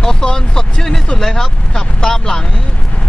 โอโซนสดชื่นที่สุดเลยครับขับตามหลัง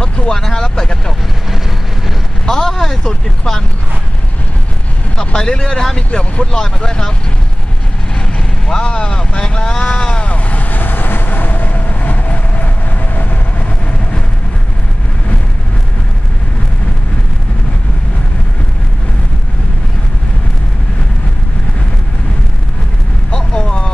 รถทัวร์นะฮะแล้วเปิดกระจกอ๋อสูดกลิ่นควันขับไปเรื่อยๆนะฮะมีเกลือมังคุดลอยมาด้วยครับ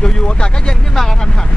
อยู่ๆอากาศก็เย็นขึ้นมากระทันหัน